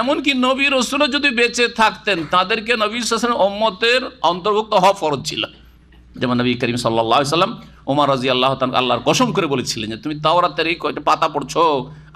এমনকি নবী রসুলও যদি বেঁচে থাকতেন, তাদেরকে নবী সাসেন ওম্মতের অন্তর্ভুক্ত হওয়া ফরজ ছিল। যেমন নবী করিম সাল্লাহ সাল্লাম ওমর রাজি আল্লাহ আল্লাহর কসম করে বলেছিলেন যে, তুমি তাওরাতের এই পাতা পড়ছো?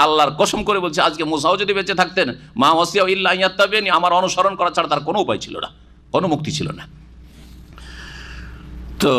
আল্লাহর কসম করে বলছে, আজকে মুসাও যদি বেঁচে থাকতেন, মা ওসিয়া ইল্লা ইয়াত্তাবিয়ানি আমার অনুসরণ করা ছাড়া তার কোনো উপায় ছিল না, কোনো মুক্তি ছিল না। তো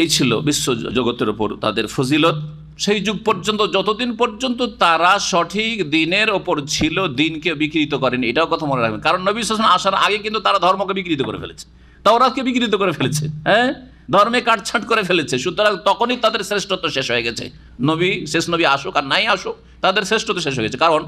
এই ছিল বিশ্ব জগতের ওপর তাদের ফজিলত। সেই যুগ পর্যন্ত, যতদিন পর্যন্ত তারা সঠিক দিনের ওপর ছিল, দিনকে বিকৃত করেনি, এটাও কথা মনে রাখবেন। কারণ নবী শাসন আসার আগে কিন্তু তারা ধর্মকে বিকৃত করে ফেলেছে। তাওরাতকে বিকৃত করে ফেলেছে হ্যাঁ? ধর্মে কাটছাট করে ফেলেছে। সুতরাং তখনই তাদের শ্রেষ্ঠত্ব শেষ হয়ে গেছে। নবী, শেষ নবী আসুক আর নাই আসুক, তাদের শ্রেষ্ঠত্ব শেষ হয়ে গেছে। কারণ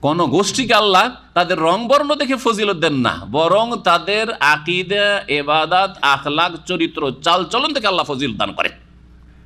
কোন গোষ্ঠীকে আল্লাহ তাদের রং বর্ণ দেখে ফজিলত দেন না, বরং তাদের আকিদা, এবাদাত, আখলাক, চরিত্র, চালচলন থেকে আল্লাহ ফজিল দান করে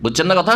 বুঝছেন না কথা?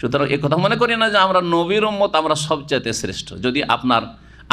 সুতরাং কথা মনে করি না যে আমরা নবীর উম্মত, আমরা সবচাইতে শ্রেষ্ঠ। যদি আপনার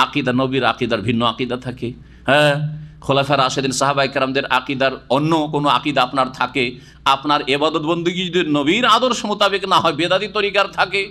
আকিদা নবীর আকিদার ভিন্ন আকিদা থাকে হ্যাঁ? খোলাফার আশেদিন সাহাবাই কারামদের আকিদার অন্য কোনো আকিদা আপনার থাকে, আপনার এবাদত বন্দুকি যদি নবীর আদর্শ মোতাবেক না হয় বেদাদি তরিকার থাকে,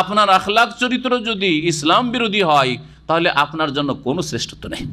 আপনার আখলাক চরিত্র যদি ইসলাম বিরোধী হয়, তাহলে আপনার জন্য কোনো শ্রেষ্ঠত্ব নেই।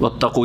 ওত্তাকু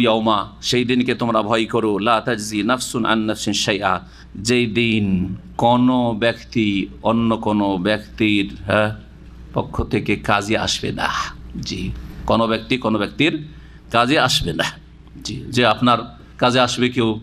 সেই দিনকে তোমরা ভয় করো। লা তাজজি নাফসুন আন নাফসিন শাইআ। যেই দিন কোন ব্যক্তি অন্য কোন ব্যক্তির হ্যাঁ পক্ষ থেকে কাজে আসবে না। জি, কোন ব্যক্তি কোন ব্যক্তির কাজে আসবে না। জি, যে আপনার কাজে আসবে কেউ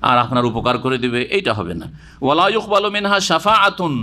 আর আপনার উপকার করে দেবে, এইটা হবে না। ওয়ালায়ুক মিনহা সাফা আতুন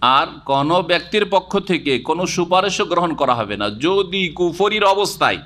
আর কোন ব্যক্তির পক্ষ থেকে কোনো সুপারিশও গ্রহণ করা হবে না। যদি কুফরির অবস্থায়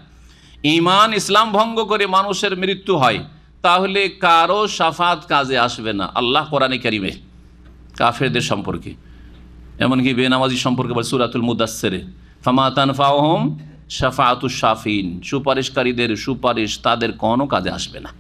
ইমান ইসলাম ভঙ্গ করে মানুষের মৃত্যু হয়, তাহলে কারও সাফাত কাজে আসবে না, আল্লাহ কোরআনে কারিমে, কাফেরদের সম্পর্কে। এমনকি বেনামাজি সম্পর্কে বলে সুরাতুল মুদাসেরে ফামাতান ফাওহম সাফাতু শাফিন সুপারিশকারীদের সুপারিশ তাদের কোনো কাজে আসবে না।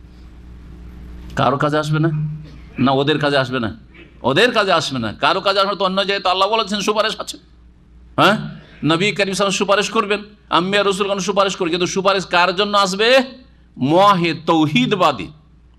কারও কাজে আসবে না? না, ওদের কাজে আসবে না? ওদের কাজে আসবে না। কারও কাজে আসবে তো অন্য জায়গায় তো আল্লাহ বলেছেন সুপারিশ আছে। হ্যাঁ? নবী করিম সালাম সুপারিশ করবেন, আম্বিয়া রসুল খান সুপারিশ করবে কিন্তু সুপারিশ কার জন্য আসবে? মহে তৌহিদবাদী।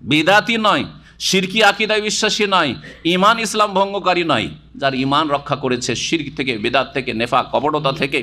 বেদাতি নয়, শিরকি আকিদায় বিশ্বাসী নয় ইমান ইসলাম ভঙ্গকারী নয়, যার ইমান রক্ষা করেছে শিরক থেকে, বেদাত থেকে নেফা কপটতা থেকে।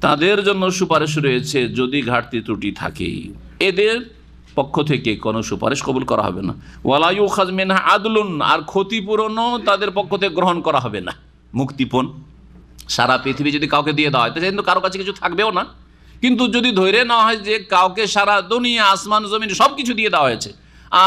তাদের জন্য সুপারিশ রয়েছে যদি ঘাটতি ত্রুটি থাকে। এদের পক্ষ থেকে কোনো সুপারিশ কবুল করা হবে না। ওয়ালায়ু খাজমেনা আদলুন, আর ক্ষতিপূরণও তাদের পক্ষ থেকে গ্রহণ করা হবে না। মুক্তিপণ সারা পৃথিবী যদি কাউকে দিয়ে দেওয়া হয় তাহলে কিন্তু কারও কাছে কিছু থাকবেও না। কিন্তু যদি ধরে নেওয়া হয় যে কাউকে সারা দুনিয়া, আসমান, জমিন সব কিছু দিয়ে দেওয়া হয়েছে,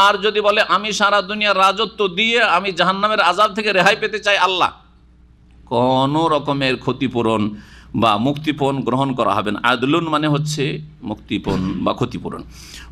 আর যদি বলে, আমি সারা দুনিয়ার রাজত্ব দিয়ে আমি জাহান্নামের আজাব থেকে রেহাই পেতে চাই আল্লাহ, কোনো রকমের ক্ষতিপূরণ বা মুক্তিপণ গ্রহণ করা হবে না। আদলুন মানে হচ্ছে মুক্তিপণ বা ক্ষতিপূরণ।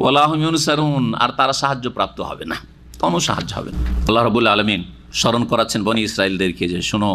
ওলাহমিউন সারুন আর তারা সাহায্য প্রাপ্ত হবে না। কোনো সাহায্য হবে না। আল্লাহ রবুল্লা আলমিন স্মরণ করাচ্ছেন বনি ইসরায়েলদেরকে যে, শোনো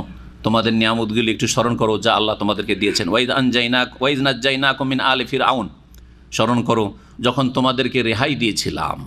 তোমাদের নিয়ামতগুলি একটু স্মরণ করো, যা আল্লাহ তোমাদেরকে দিয়েছেন। ওয়াইদ আনজাইনা ওয়াইজ নাজ্জাইনা কমিন আলে ফির আউন স্মরণ করো, যখন তোমাদেরকে রেহাই দিয়েছিলাম,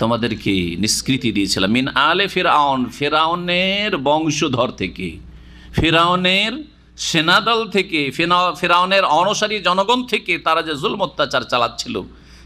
তোমাদেরকে নিষ্কৃতি দিয়েছিলাম, মিন আলে ফেরাউন ফেরাউনের বংশধর থেকে ফেরাউনের সেনাদল থেকে ফেরাউনের অনসারী জনগণ থেকে তারা যে জুলম অত্যাচার চালাচ্ছিল,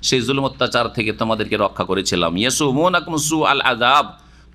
সেই জুলম অত্যাচার থেকে তোমাদেরকে রক্ষা করেছিলাম। ইয়েসু মোন আকমসু আল আজাব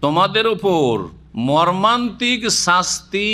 তোমাদের উপর মর্মান্তিক শাস্তি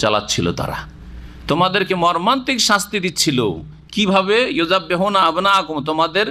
চালাচ্ছিল তারা। তোমাদেরকে মর্মান্তিক শাস্তি দিচ্ছিল। কীভাবে? ইউজাবেহনা আবনা আকুম তোমাদের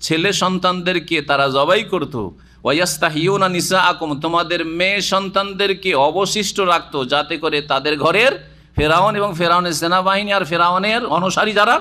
ছেলে সন্তানদেরকে তারা জবাই করতো। ওয়াস্তাহিউনা নিসা আকুম তোমাদের মেয়ে সন্তানদেরকে অবশিষ্ট রাখতো যাতে করে তাদের ঘরের ফেরাউন এবং ফেরাউনের সেনাবাহিনী আর ফেরাউনের অনুসারী যারা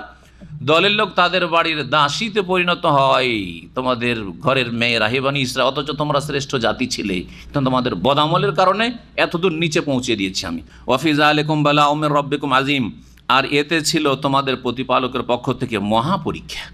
দলের লোক তাদের বাড়ির দাসীতে পরিণত হয়। তোমাদের ঘরের মেয়ে হেবানি ইসরা, অথচ তোমরা শ্রেষ্ঠ জাতি ছিলে। কিন্তু তোমাদের বদামলের কারণে এতদূর নিচে পৌঁছে দিয়েছি আমি। ওয়াফিজ আলেকুম বালা ওমের রব্বিকুম আজিম আর এতে ছিল তোমাদের প্রতিপালকের পক্ষ থেকে মহাপরীক্ষা।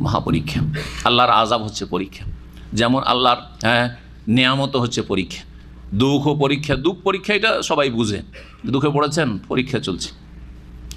মহাপরীক্ষা। আল্লাহর আজাব হচ্ছে পরীক্ষা। যেমন আল্লাহর হ্যাঁ নিয়ামত হচ্ছে পরীক্ষা। দুঃখ পরীক্ষা দুঃখ পরীক্ষা এটা সবাই বুঝে। দুঃখে পড়েছেন, পরীক্ষা চলছে।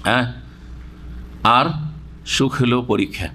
হ্যাঁ? আর সুখ হলেও পরীক্ষা।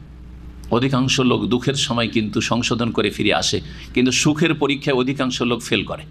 অধিকাংশ লোক দুঃখের সময় কিন্তু সংশোধন করে ফিরে আসে, কিন্তু সুখের পরীক্ষায় অধিকাংশ লোক ফেল করে।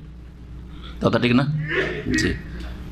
কথা ঠিক না? জি।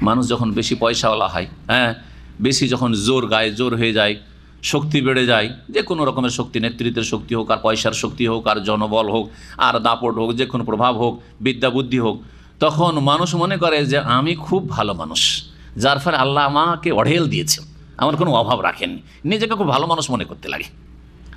মানুষ যখন বেশি পয়সাওয়ালা হয় হ্যাঁ বেশি যখন জোর গায়ে জোর হয়ে যায়, শক্তি বেড়ে যায়, যে কোনো রকমের শক্তি, নেতৃত্বের শক্তি হোক, আর পয়সার শক্তি হোক, আর জনবল হোক, আর দাপট হোক, যে কোনো প্রভাব হোক, বিদ্যা বুদ্ধি হোক, তখন মানুষ মনে করে যে, আমি খুব ভালো মানুষ, যার ফলে আল্লাহ আমাকে অঢেল দিয়েছেন আমার কোনো অভাব রাখেননি নিজেকে খুব ভালো মানুষ মনে করতে লাগে।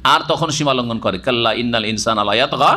আর তখন সীমা লঙ্ঘন করে, কাল্লা ইন্নাল ইনসান আলায়াতগা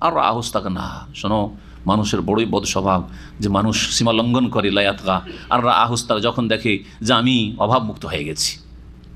আর আহুস্তাক না শোনো, মানুষের বড়ই বদ স্বভাব যে মানুষ সীমা লঙ্ঘন করে লায়াতগা আর আহুস্তাক যখন দেখে যে আমি অভাবমুক্ত হয়ে গেছি।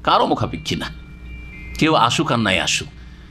কারও মুখাপেক্ষী না। কেউ আসুক আর নাই আসুক,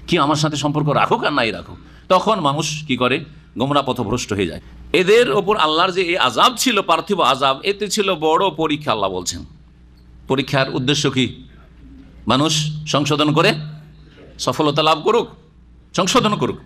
কেউ আমার সাথে সম্পর্ক রাখুক আর নাই রাখুক, তখন মানুষ কি করে? গোমরা পথভ্রষ্ট হয়ে যায়। এদের ওপর আল্লাহর যে এই আজাব ছিল, পার্থিব আজাব এতে ছিল বড় পরীক্ষা, আল্লাহ বলছেন। পরীক্ষার উদ্দেশ্য কি? মানুষ সংশোধন করে সফলতা লাভ করুক সংশোধন করুক।